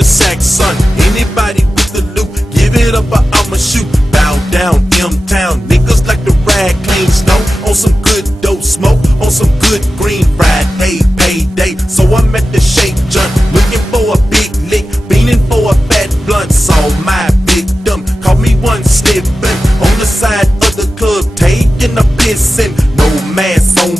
your sack, son. Anybody with the loot, give it up or I'ma shoot. Bow down, M-Town. Niggas like the rag, clean snow on some good dope smoke, on some good green Friday payday. So I'm at the shake junk, looking for a big lick, beaning for a fat blunt. Saw my victim, caught me one slipping on the side of the club, taking a pissin'. No mask on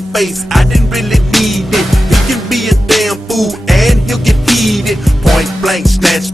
face, I didn't really need it.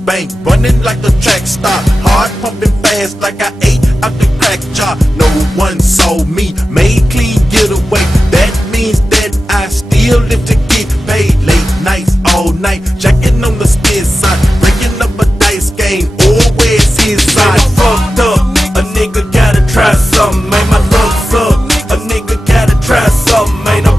Bank, running like a track star. Hard pumping fast like I ate out the crack jar. No one saw me, made clean getaway. That means that I still live to get paid. Late nights, all night, jacking on the spin side, breaking up a dice game. Always his side. I'm fucked up, a nigga gotta try something, man. My luck's up, a nigga gotta try something, man. I'm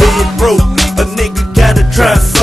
being broke, a nigga gotta try something,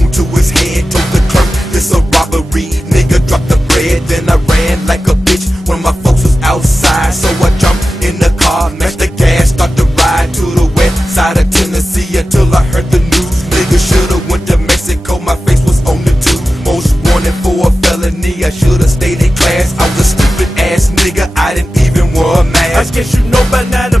car, matched the gas, start to ride to the west side of Tennessee until I heard the news. Nigga shoulda went to Mexico, my face was on the tube. Most wanted for a felony, I shoulda stayed in class. I was a stupid ass nigga, I didn't even wear a mask. I guess you know by now the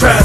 gotta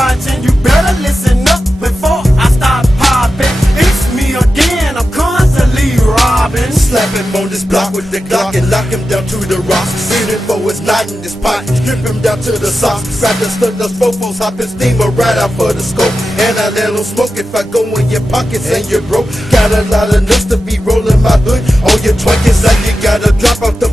you better listen up before I start popping. It's me again. I'm constantly robbing. Slap him on this block with the Glock and lock him down to the rocks. Feeling for his knot in this pot, strip him down to the socks. Grab the stud, those fofos, hopping steamer right out for the scope. And I let him smoke if I go in your pockets and you're broke. Got a lot of nuts to be rolling my hood on your twinkies, Now you gotta drop off the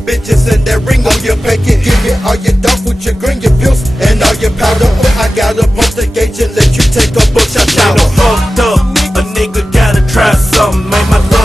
bitches and that ring on your bacon. Give me all your dope with your green, your pills,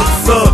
What's up?